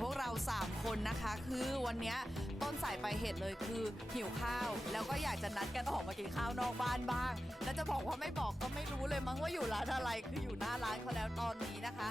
พวกเรา 3 คนนะคะ คือวันนี้ต้นสายไปเหตุเลยคือหิวข้าว แล้วก็อยากจะนัดกันออกมากินข้าวนอกบ้านบ้าง แล้วจะบอกว่าไม่บอกก็ไม่รู้เลยมั้งว่าอยู่ร้านอะไรคืออยู่หน้าร้านเขาแล้วตอนนี้นะคะ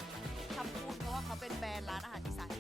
ทำพูดเพราะว่าเขาเป็นแบรนด์ร้านอาหารอีสาน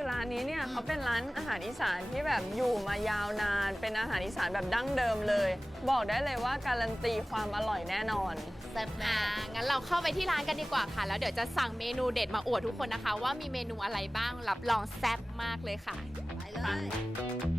คือร้านนี้เนี่ยเขาเป็นร้านอาหารอีสานที่แบบอยู่มายาวนาน เป็นอาหารอีสานแบบดั้งเดิมเลย บอกได้เลยว่าการันตีความอร่อยแน่นอน แซ่บแน่อ่างั้นเราเข้าไปที่ร้านกันดีกว่าค่ะ แล้วเดี๋ยวจะสั่งเมนูเด็ดมาอวดทุกคนนะคะ ว่ามีเมนูอะไรบ้าง รับรองแซ่บมากเลยค่ะ ไปเลย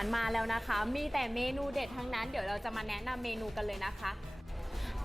ารมาแล้วนะคะ มีแต่เมนูเด็ดทั้งนั้น เดี๋ยวเราจะมาแนะนำเมนูกันเลยนะคะ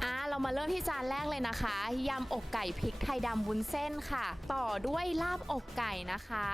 อ่าเรามาเริ่มที่จานแรกเลยนะคะยำอกไก่พริกไทยดำวุ้นเส้นค่ะ ต่อด้วยลาบอกไก่นะคะ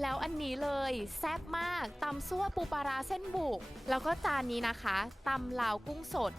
แล้วอันนี้เลยแซ่บมากตำซั่วปูปลาราเส้นบุก แล้วก็จานนี้นะคะตำลาวกุ้งสด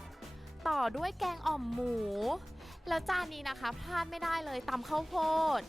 ต่อด้วยแกงอ่อมหมู แล้วจานนี้นะคะพลาดไม่ได้เลยตำข้าวโพด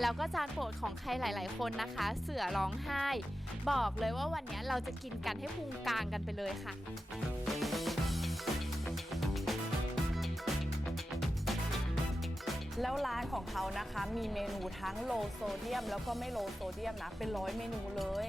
แล้วก็จานโปรดของใครหลาย ๆ คนนะคะ เสือร้องไห้ บอกเลยว่าวันนี้เราจะกินกันให้พุงกลางกันไปเลยค่ะแล้วร้านของเขานะคะมีเมนูทั้งโลโซเดียม แล้วก็ไม่โลโซเดียมนะ เป็นร้อยเมนูเลย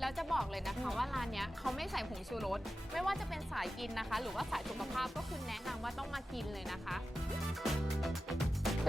แล้วจะบอกเลยนะคะว่าร้านเนี้ยเขาไม่ใส่ผงชูรส ไม่ว่าจะเป็นสายกินนะคะ หรือว่าสายสุขภาพก็คือแนะนำว่าต้องมากินเลยนะคะ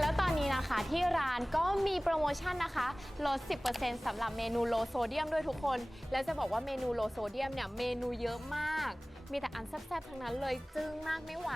แล้วตอนนี้นะคะที่ร้านก็มีโปรโมชั่นนะคะลด 10%สำหรับเมนูโลโซเดียมด้วยทุกคน แล้วจะบอกว่าเมนูโลโซเดียมเนี่ยเมนูเยอะมาก มีแต่อันแซ่บๆทั้งนั้นเลยจึ้งมากไม่ไหว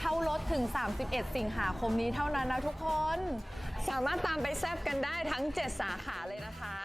เข้ารถถึง 31 สิงหาคมนี้เท่านั้นนะทุกคน สามารถตามไปแซบกันได้ทั้ง 7 สาขาเลยนะคะ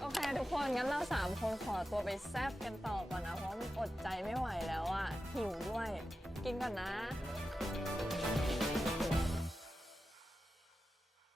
โอเคทุกคนงั้นเรา 3 คนขอตัวไปแซบกันต่อก่อนนะ เพราะมันอดใจไม่ไหวแล้วอะ่ะหิวด้วย กินก่อนนะ